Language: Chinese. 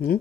嗯？